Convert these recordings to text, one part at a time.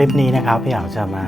ลิปนี้นะครับพี่อยากจะมา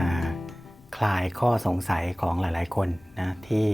คลายข้อสงสัยของหลาย ๆ คนนะที่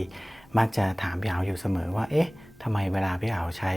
มักจะถามพี่เอาอยู่เสมอว่า เอ๊ะทำไมเวลาพี่เอาใช้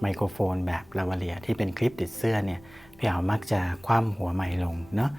ไมโครโฟนแบบลาวาเลียที่เป็นคลิปติดเสื้อเนี่ยพี่เอามักจะคว่ำหัวไมค์ลงเนาะ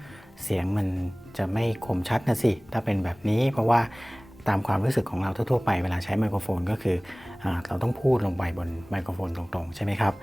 เสียงมันจะไม่คมชัดนะสิ ถ้าเป็นแบบนี้เพราะว่าตามความรู้สึกของเราทั่ว ๆ ไปเวลาใช้ไมโครโฟนก็คืออเราต้องพูดลงไปบนไมโครโฟนตรง ๆ ใช่ไหมครับ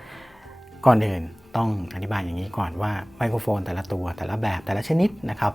ก่อนอื่น ต้องอธิบายอย่างนี้ก่อนว่าไมโครโฟนแต่ละตัวแต่ละแบบแต่ละชนิดนะครับ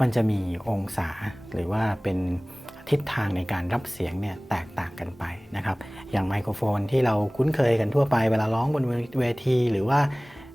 มันจะมีองศาหรือว่าเป็นทิศทางในการรับเสียงเนี่ยแตกต่างกันไปนะครับ อย่างไมโครโฟนที่เราคุ้นเคยกันทั่วไปเวลาร้องบนเวที หรือว่า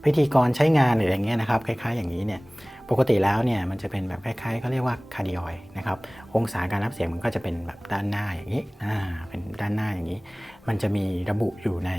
พิธีกรใช้งานหรืออย่างเงี้ยนะครับคล้ายๆอย่างนี้เนี่ย ปกติแล้วเนี่ยมันจะเป็นแบบคล้ายๆเขาเรียกว่าคาร์ดิออยนะครับองศาการรับเสียงมันก็จะเป็นแบบด้านหน้าอย่างนี้อ่าเป็นด้านหน้าอย่างนี้ มันจะมีระบุอยู่ใน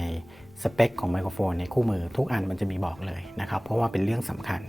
สเปคของไมโครโฟนในคู่มือทุกอันมันจะมีบอกเลยนะครับเพราะว่าเป็นเรื่องสำคัญ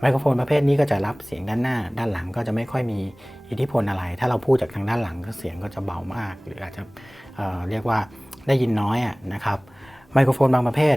ไมโครโฟนประเภทนี้ก็จะรับเสียงด้านหน้า ด้านหลังก็จะไม่ค่อยมีอิทธิพลอะไร ถ้าเราพูดจากทางด้านหลังก็เสียงก็จะเบามาก หรืออาจจะเเรียกว่าได้ยินน้อยอะนะครับไมโครโฟนบางประเภท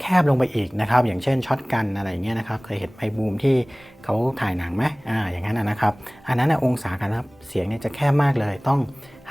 แคบลงไปอีกนะครับ อย่างเช่นช็อตกันอะไรอย่างเงี้ยนะครับ เคยเห็นไมบูมที่เขาถ่ายหนังไหมอ่าอย่างนั้นนะครับ อันนั้นนะองศาการรับเสียงเนี่ยจะแคบมากเลย ต้อง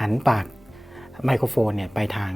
หันปากไมโครโฟนเนี่ยไปทาง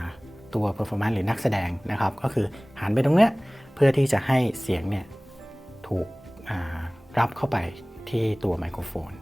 าตัว performance หรือนักแสดงนะครับ ก็คือหันไปตรงเนี้ยเพื่อที่จะให้เสียงเนี่ยถูกรับเข้าไปที่ตัวไมโครโฟน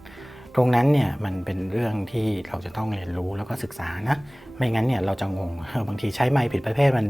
ตรงนั้นเนี่ยมันเป็นเรื่องที่เราจะต้องเรียนรู้แล้วก็ศึกษานะ ไม่งั้นเนี่ยเราจะงงบางทีใช้ไมค์ผิดประเภทมัน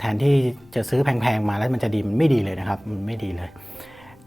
แทนที่จะซื้อแพงๆมาแล้วมันจะดีมันไม่ดีเลยนะครับมันไม่ดีเลย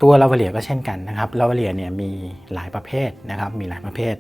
ตัวลาวาเลียก็เช่นกันนะครับลาวาเลียเนี่ยมีหลายประเภทนะครับมีหลายประเภท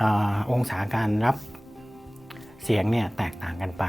อองศาการรับเสียงเนี่ยแตกต่างกันไป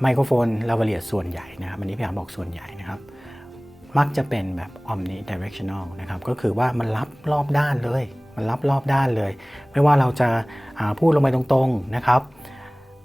ไมโครโฟนลาวาเลียส่วนใหญ่นะครับอันนี้พี่อาบอกส่วนใหญ่นะครับมักจะเป็นแบบ omnidirectional นะครับก็คือว่ามันรับรอบด้านเลย มันรับรอบด้านเลย ไม่ว่าเราจะาพูดลงไปตรงๆนะครับ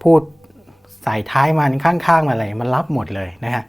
พูด ใส่ท้ายมันข้างๆมาอะไรมันรับหมดเลยนะฮะ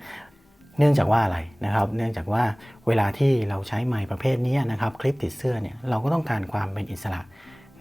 เนื่องจากว่าอะไรนะครับ เนื่องจากว่าเวลาที่เราใช้ไมค์ประเภทนี้นะครับ คลิปติดเสื้อเนี่ยเราก็ต้องการความเป็นอิสระ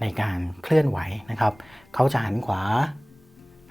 ในการเคลื่อนไหวนะครับ เขาจะหันขวา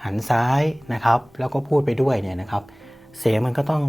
หันซ้ายนะครับ แล้วก็พูดไปด้วยเนี่ยนะครับ เสียงมันก็ต้อง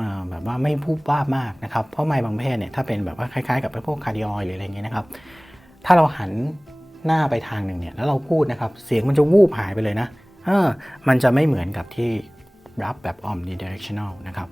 มาแบบว่าไม่พูดบ้ามากนะครับ เพราะไมค์บางประเภทเนี่ยถ้าเป็นแบบว่าคล้ายๆกับพวกคาร์ดิออยหรืออะไรเงี้ยนะครับ ถ้าเราหันหน้าไปทางหนึ่งเนี่ยแล้วเราพูดนะครับ เสียงมันจะวูบหายไปเลยนะ เออมันจะไม่เหมือนกับที่รับแบบ omnidirectional นะครับ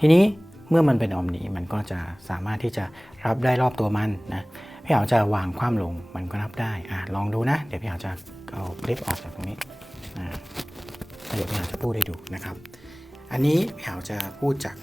ทีนี้เมื่อมันเป็น omni มันก็จะสามารถที่จะรับได้รอบตัวมันนะพี่เอาจะวางคว่ำลงมันก็รับได้อะลองดูนะ เดี๋ยวพี่เอาจะเอาคลิปออกจากตรงนี้อ่าเดี๋ยวพี่เอาจะพูดให้ดูนะครับ อันนี้พี่เอาจะพูดจาก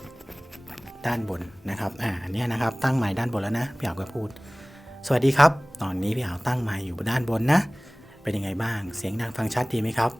ด้านบนนะครับอ่าอันนี้นะครับตั้งไมค์ด้านบนแล้วนะพี่เอาก็พูด สวัสดีครับ ตอนนี้พี่เอาตั้งไมค์อยู่บนด้านบนนะ เป็นยังไงบ้างเสียงดังฟังชัดดีไหมครับ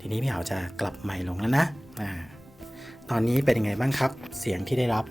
ทีนี้พี่เอาจะกลับไมค์ลงแล้วนะอ่าตอนนี้เป็นยังไงบ้างครับ เสียงที่ได้รับ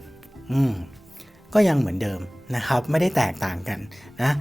อืมก็ยังเหมือนเดิมนะครับ ไม่ได้แตกต่างกันนะ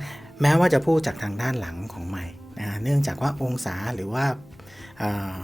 แม้ว่าจะพูดจากทางด้านหลังของไมค์นะเนื่องจากว่าองศาหรือว่าา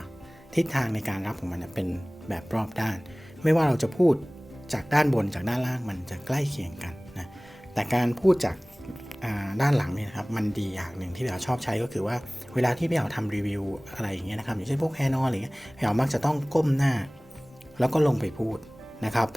ทิศทางในการรับของมันเนยเป็นแบบรอบด้าน ไม่ว่าเราจะพูดจากด้านบนจากด้านล่างมันจะใกล้เคียงกันนะแต่การพูดจาก ด้านหลังเนี่ยนะครับมันดีอย่างหนึ่งที่พี่เอาชอบใช้ก็คือว่าเวลาที่พี่เอาทำรีวิวอะไรอย่างเงี้ยนะครับอย่างเช่นพวกแฮนอนอะไรเงี้ยพี่เอามักจะต้องก้มหน้า แล้วก็ลงไปพูดนะครับ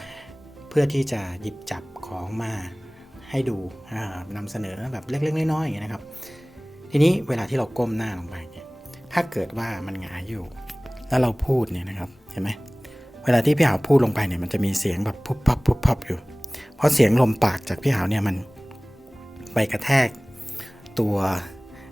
เพื่อที่จะหยิบจับของมาให้ดูอ่านำเสนอแบบเล็กๆน้อยๆอย่างเงี้ยนะครับ ทีนี้เวลาที่เราก้มหน้าลงไปเนี่ยถ้าเกิดว่ามันหงายอยู่ แล้วเราพูดเนี่ยนะครับเห็นไหมเวลาที่พี่หาวพูดลงไปเนี่ยมันจะมีเสียงแบบพุบพับพุบพับอยู่ เพราะเสียงลมปากจากพี่หาวเนี่ยมัน ไปกระแทกตัว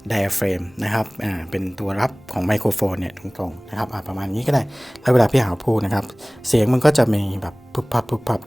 ไดอะเฟรมนะครับอ่าเป็นตัวรับของไมโครโฟนเนี่ยตรงๆนะครับอ่าประมาณนี้ก็ได้แล้วเวลาพี่หาวพูดนะครับ เสียงมันก็จะมีแบบพุบพับพุบพับ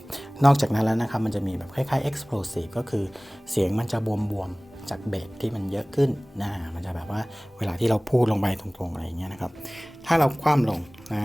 นอกจากนั้นแล้วนะครับ มันจะมีแบบคล้ายๆ explosive ก็คือเสียงมันจะบวมๆ จากเบสที่มันเยอะขึ้นนะมันจะแบบว่าเวลาที่เราพูดลงไปตรงๆอะไรอย่างเงี้ยนะครับ ถ้าเราคว่ำลงนะ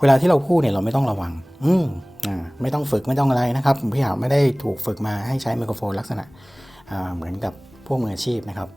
เวลาที่เราพูดเนี่ยเราไม่ต้องระวัง อืมอ่าไม่ต้องฝึกไม่ต้องอะไรนะครับพี่หาวไม่ได้ถูกฝึกมาให้ใช้ไมโครโฟนลักษณะ เหมือนกับพวกมืออาชีพนะครับ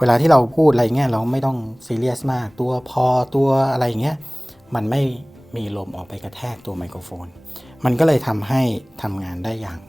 เวลาที่เราพูดอะไรเงี้ยเราไม่ต้องซีเรียสมาก ตัวพอตัวอะไรเงี้ยมันไม่มีลมออกไปกระแทกตัวไมโครโฟน มันก็เลยทำให้ทำงานได้อย่าง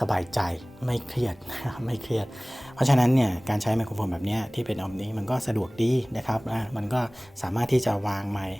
สบายใจไม่เครียดไม่เครียด เพราะฉะนั้นเนี่ยการใช้ไมโครโฟนแบบนี้ที่เป็นออมนี้มันก็สะดวกดีนะครับอะมันก็สามารถที่จะวางไมค์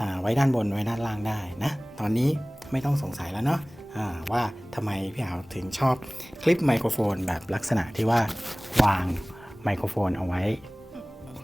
อ่าไว้ด้านบนไว้ด้านล่างได้นะ ตอนนี้ไม่ต้องสงสัยแล้วเนาะ ว่าทำไมพี่หาวถึงชอบคลิปไมโครโฟนแบบลักษณะที่ว่าวางไมโครโฟนเอาไว้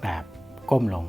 แบบก้มลง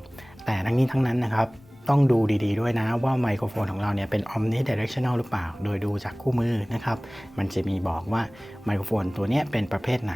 แต่ทั้งนี้ทั้งนั้นนะครับต้องดูดีๆด้วยนะว่าไมโครโฟนของเราเนี่ยเป็น omnidirectional หรือเปล่า โดยดูจากคู่มือนะครับ มันจะมีบอกว่าไมโครโฟนตัวนี้เป็นประเภทไหน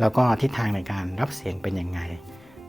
แล้วก็ทิศทางในการรับเสียงเป็นยังไง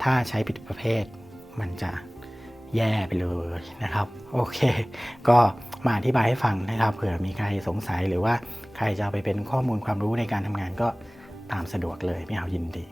ถ้าใช้ผิดประเภทมันจะ แย่ไปเลยนะครับ โอเค ก็มาอธิบายให้ฟังนะครับ เผื่อมีใครสงสัยหรือว่าใครจะเอาไปเป็นข้อมูลความรู้ในการทำงานก็ตามสะดวกเลยไม่เอายินดี